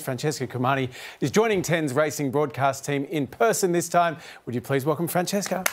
Francesca Cumani is joining 10's racing broadcast team in person this time. Would you please welcome Francesca?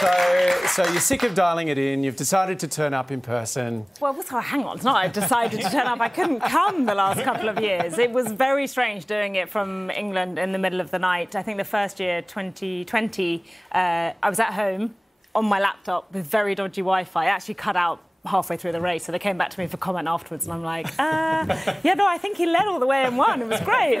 So, so you're sick of dialing it in. You've decided to turn up in person. Well, so hang on. It's not I've decided to turn up. I couldn't come the last couple of years. It was very strange doing it from England in the middle of the night. I think the first year, 2020, uh, I was at home on my laptop with very dodgy Wi-Fi. I actually cut out halfway through the race. So they came back to me for comment afterwards, and I'm like, uh, yeah, no, I think he led all the way and won. It was great.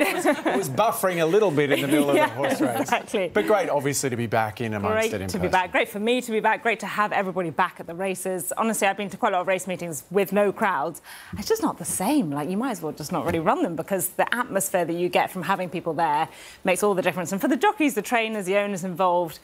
it, was, it was buffering a little bit in the middle yeah, of the horse race. Exactly. But great, obviously, to be back in amongst great it in to person. be back. Great for me to be back. Great to have everybody back at the races. Honestly, I've been to quite a lot of race meetings with no crowds. It's just not the same. Like you might as well just not really run them because the atmosphere that you get from having people there makes all the difference. And for the jockeys, the trainers, the owners involved,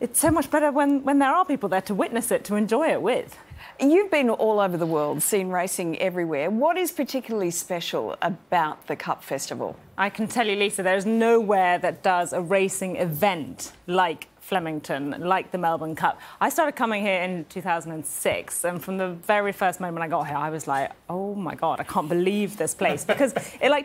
it's so much better when, when there are people there to witness it, to enjoy it with. You've been all over the world, seen racing everywhere. What is particularly special about the Cup Festival? I can tell you, Lisa, there's nowhere that does a racing event like Flemington, like the Melbourne Cup. I started coming here in 2006, and from the very first moment I got here, I was like, oh my God, I can't believe this place. Because it like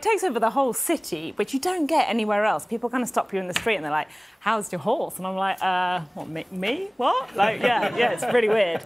takes over the whole city, which you don't get anywhere else. People kind of stop you in the street and they're like, how's your horse? And I'm like, uh, what, me? What? Like, yeah, yeah, it's really weird.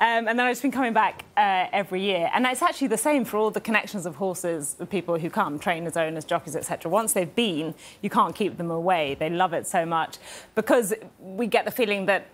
Um, and then I've just been coming back uh, every year. And it's actually the same for all the connections of horses, the people who come, trainers, owners, jockeys, etc. Once they've been, you can't keep them away. They love it so much because we get the feeling that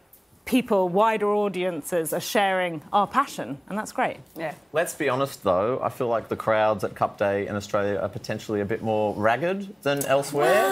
people, wider audiences, are sharing our passion, and that's great. Yeah. Let's be honest, though. I feel like the crowds at Cup Day in Australia are potentially a bit more ragged than elsewhere.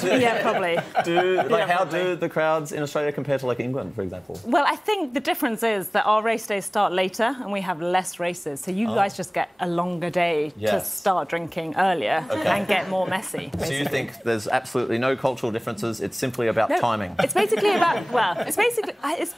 do, yeah, probably. Do like yeah, how probably. do the crowds in Australia compare to like England, for example? Well, I think the difference is that our race days start later and we have less races, so you oh. guys just get a longer day yes. to start drinking earlier okay. and get more messy. Basically. So you think there's absolutely no cultural differences? It's simply about no, timing. It's basically about well, it's basically it's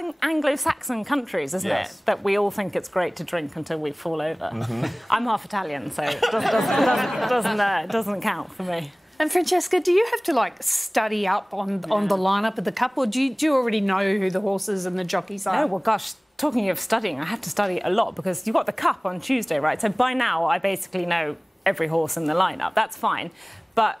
Anglo-Saxon countries, isn't yes. it? That we all think it's great to drink until we fall over. Mm-hmm. I'm half Italian, so it doesn't, doesn't, doesn't, uh, doesn't count for me. And Francesca, do you have to like study up on yeah. on the lineup of the cup, or do you, do you already know who the horses and the jockeys are? No, well, gosh, talking of studying, I have to study a lot because you've got the cup on Tuesday, right? So by now, I basically know every horse in the lineup. That's fine, but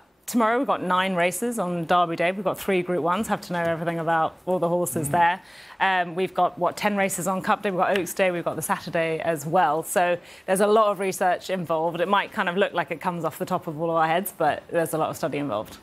tomorrow we've got nine races on Derby Day. We've got three Group Ones. Have to know everything about all the horses mm. there. Um, we've got what ten races on Cup Day. We've got Oaks Day. We've got the Saturday as well. So there's a lot of research involved. It might kind of look like it comes off the top of all our heads, but there's a lot of study involved.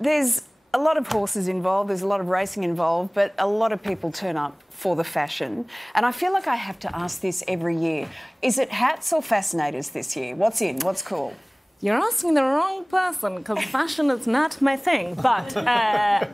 There's a lot of horses involved, there's a lot of racing involved, but a lot of people turn up for the fashion. And I feel like I have to ask this every year. Is it hats or fascinators this year? What's in? What's cool? You're asking the wrong person because fashion is not my thing. But uh,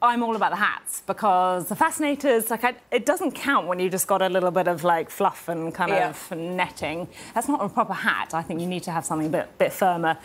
I'm all about the hats because the fascinators, like, I, it doesn't count when you just got a little bit of like fluff and kind yeah. of netting. That's not a proper hat. I think you need to have something a bit, bit firmer.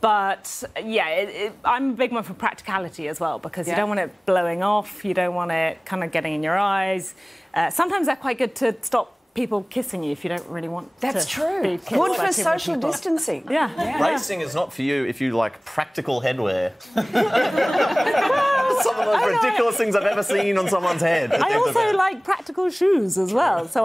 But yeah, it, it, I'm a big one for practicality as well because yeah. you don't want it blowing off. You don't want it kind of getting in your eyes. Uh, sometimes they're quite good to stop people kissing you if you don't really want to. That's to true. Be Good for social people. distancing. Yeah. yeah. Racing is not for you if you like practical headwear. Some of the most ridiculous things I've ever seen on someone's head. I also like practical shoes as well, so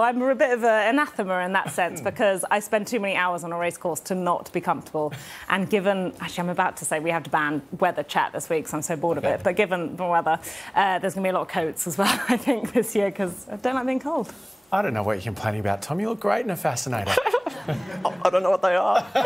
I'm a bit of an anathema in that sense because I spend too many hours on a race course to not be comfortable. And given, actually, I'm about to say we have to ban weather chat this week, so I'm so bored okay. of it. But given the weather, uh, there's going to be a lot of coats as well, I think, this year because I don't like being cold. I don't know what you're complaining about, Tom. You look great in a fascinator. I don't know what they are. uh,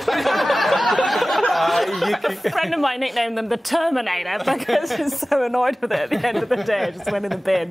a friend of mine nicknamed them the Terminator because he's so annoyed with it at the end of the day. I just went in the bin.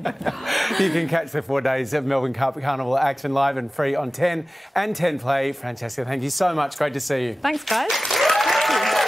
You can catch the four days of Melbourne Cup Carnival action live and free on 10 and 10 Play. Francesca, thank you so much. Great to see you. Thanks, guys.